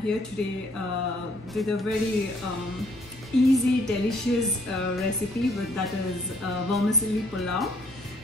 here today uh, with a very um, easy, delicious uh, recipe with, that is uh, vermicelli pulao.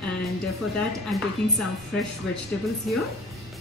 And uh, for that, I'm taking some fresh vegetables here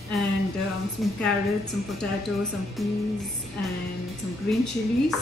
and um, some carrots, some potatoes, some peas, and some green chilies,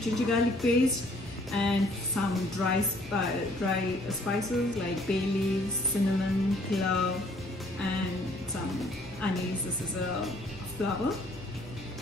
ginger garlic paste, and some dry spi dry spices like bay leaves, cinnamon, clove, and some anise. This is a flower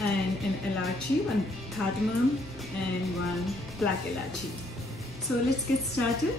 and an elachi, one cardamom and one black elachi. So let's get started.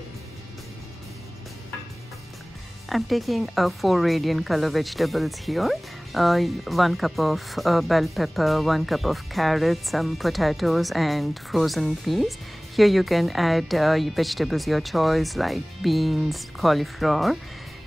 I'm taking uh, four radiant color vegetables here. Uh, one cup of uh, bell pepper, one cup of carrots, some potatoes and frozen peas. Here you can add uh, vegetables your choice like beans, cauliflower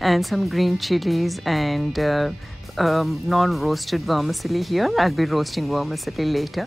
and some green chilies and uh, um, non-roasted vermicelli here. I'll be roasting vermicelli later.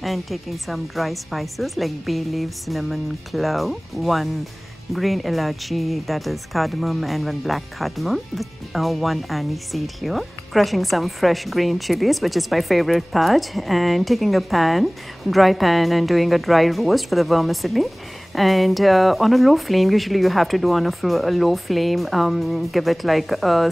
And taking some dry spices like bay leaf, cinnamon, clove, one green elachi that is cardamom and one black cardamom with uh, one anise seed here crushing some fresh green chilies which is my favorite part and taking a pan dry pan and doing a dry roast for the vermicelli and uh, on a low flame usually you have to do on a, a low flame um, give it like a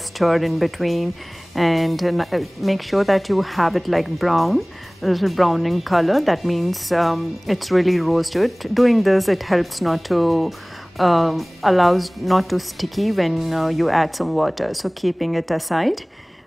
stir in between and uh, make sure that you have it like brown a little brown in color. That means um, it's really roasted. Doing this it helps not to um, allows not to sticky when uh, you add some water. So keeping it aside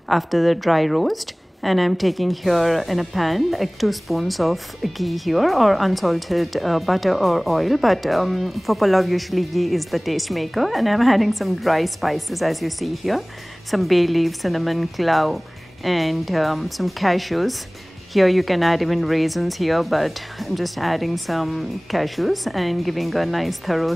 after the dry roast and I'm taking here in a pan like two spoons of ghee here or unsalted uh, butter or oil. But um, for pulao usually ghee is the taste maker. And I'm adding some dry spices as you see here. Some bay leaf cinnamon clove and um, some cashews. Here you can add even raisins here but I'm just adding some cashews and giving a nice thorough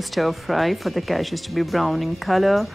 stir fry for the cashews to be brown in color.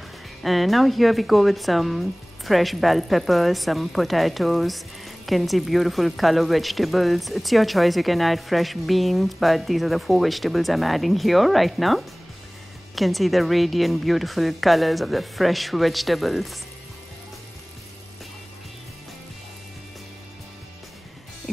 And now here we go with some fresh bell peppers, some potatoes, you can see beautiful color vegetables. It's your choice, you can add fresh beans, but these are the four vegetables I'm adding here right now. You can see the radiant beautiful colors of the fresh vegetables.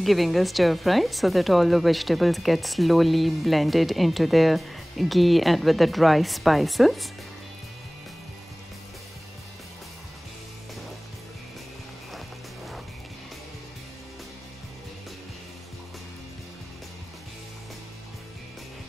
Giving a stir fry so that all the vegetables get slowly blended into the ghee and with the dry spices.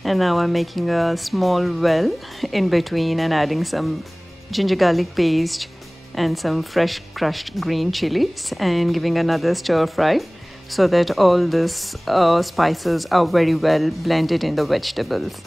And now I'm making a small well in between and adding some ginger garlic paste and some fresh crushed green chilies and giving another stir fry so that all these uh, spices are very well blended in the vegetables.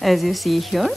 As you see here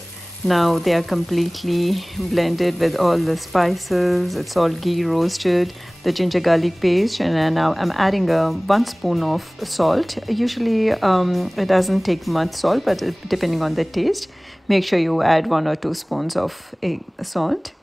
now they are completely blended with all the spices. It's all ghee roasted the ginger garlic paste and now I'm adding a one spoon of salt. Usually um, it doesn't take much salt but depending on the taste make sure you add one or two spoons of salt.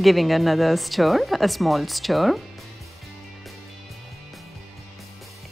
Giving another stir a small stir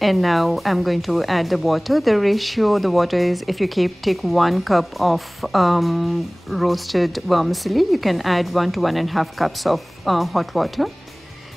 and now I'm going to add the water. The ratio the water is if you keep take one cup of um, roasted vermicelli you can add one to one and a half cups of uh, hot water.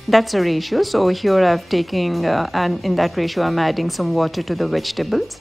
That's a ratio. So here I've taken uh, and in that ratio I'm adding some water to the vegetables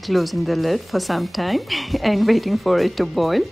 closing the lid for some time and waiting for it to boil.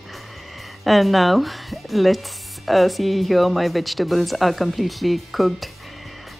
And now let's uh, see here my vegetables are completely cooked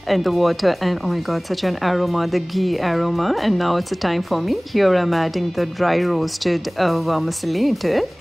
in the water. And oh my god such an aroma the ghee aroma. And now it's a time for me. Here i'm adding the dry roasted uh, vermicelli into it.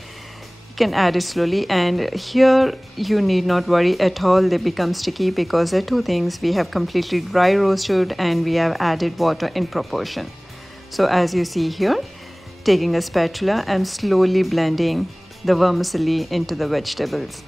You can add it slowly. And here you need not worry at all. They become sticky because there are two things. We have completely dry roasted and we have added water in proportion so as you see here, taking a spatula, I'm slowly blending the vermicelli into the vegetables.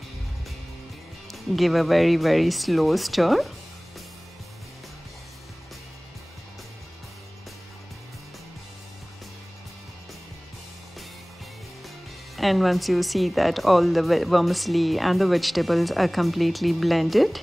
Give a very, very slow stir. And once you see that all the vermicelli and the vegetables are completely blended,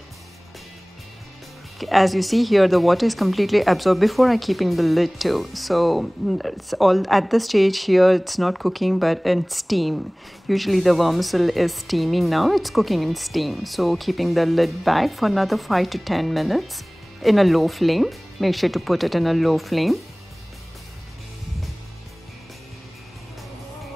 as you see here the water is completely absorbed before I keeping the lid too. So it's all at the stage here it's not cooking but in steam. Usually the vermicelli is steaming now. It's cooking in steam. So keeping the lid back for another 5 to 10 minutes in a low flame. Make sure to put it in a low flame.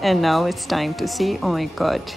And now it's time to see oh my god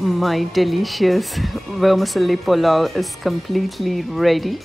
my delicious vermicelli pulao is completely ready.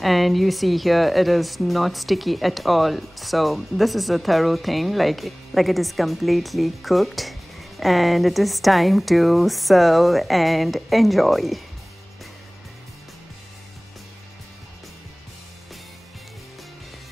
And you see here it is not sticky at all. So this is a thorough thing like like it is completely cooked. And it is time to serve and enjoy.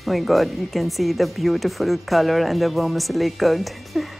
Oh my god you can see the beautiful color and the vermicelli cooked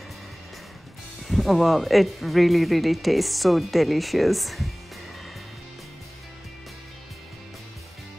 wow it really really tastes so delicious.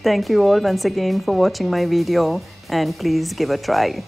Thank you all once again for watching my video and please give a try